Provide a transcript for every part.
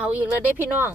เอาอีกแล้วเด้พี่น้อง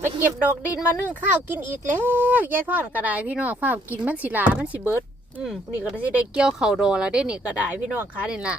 ไปเก็บดอกดินมานึ่งข้าวกินอีกแล้วยายทอดกระไดพี่น้องข้าวกินมันสิลามันสิเบิดอืมนี่ก็สิได้เกี่ยวเข่าวดอแล้วได้นี่กระไดพี่น้องคะนี่ละ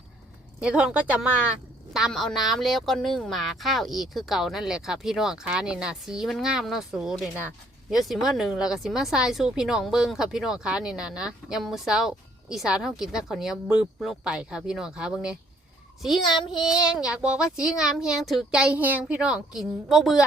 ยายทอดก็จะมาตำเอาน้ำแล้วก็นึ่งหมาข้าวอีกคือเก่านั่นแหละค่ะ พี่น้องคะนี่นะสีมันงามเนาะสูเลยนะเดี๋ยวสิมาหนึ่งแล้วก็สิมาทรายสู่พี่น้องเบิ้งค่ะพี่น้องคะนี่นะนะยำมือเช้าอีสานเท่ากินแต่ข้าวเหนียวบึบลงไปค่ะพี่น้องคะเบิ้งเนี่ย สีงามแหงอยากบอกว่าสีงามแหงถือใจแหงพี่น้องกินบ่เบื่อ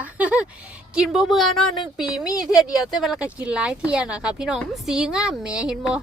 กินบ่เบื่อเนาะหนึ่งปีมีเทียเดียว แต่เวลาก็กินหลายเทียนะคะพี่น้องสีงามแหมเห็นบ่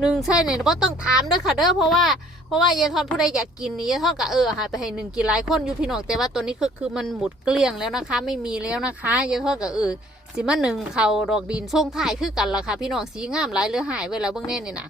หนึ่งใช่เนี่ยก็ต้องถามด้วยค่ะเด้อเพราะว่าเพราะว่ายายทอนผู้ใดอยากกินนี่ยายทอนก็เออหาไปให้หนึ่งกินหลายคนอยู่พี่น้องแต่ว่าตัวนี้คือคือมันหมดเกลี้ยงแล้วนะคะ ไม่มีแล้วนะคะยายทอนก็เออสิมาหนึ่งเขาดอกดินช่งถ่ายคือกันละค่ะพี่น้องสีงามหลายเหลือหายไว้แล้วเบื้องแน่นี่นะ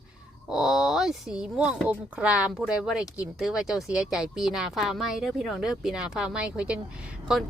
โอ้ยสีม่วงอมครามผู้ใดว่าได้กินตื้อว่าเจ้าเสียใจปีนาฟ้าไหมเด้อพี่น้องเด้อปีนาฟ้าไหมเขาจังคน